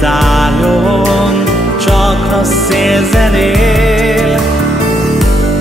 tárjon csak a szélzenél.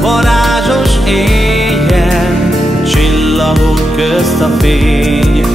Varázsos éjjel, csillagok közt a fény,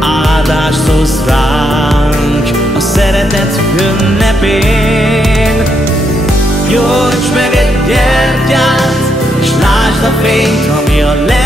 áldást hoz ránk a szeretet ünnepén. Gyújts meg egy gyertyát, és lásd a fényt, ami a le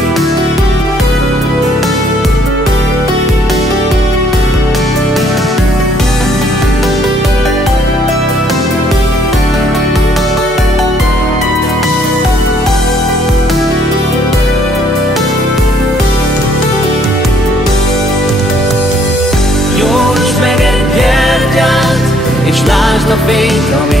just a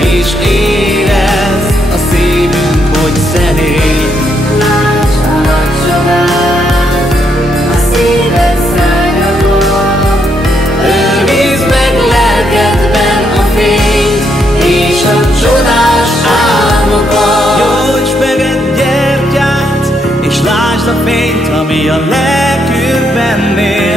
és érez.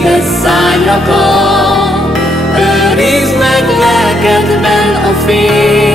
édes szárnyakon, őrizd meg lelkedben a fény.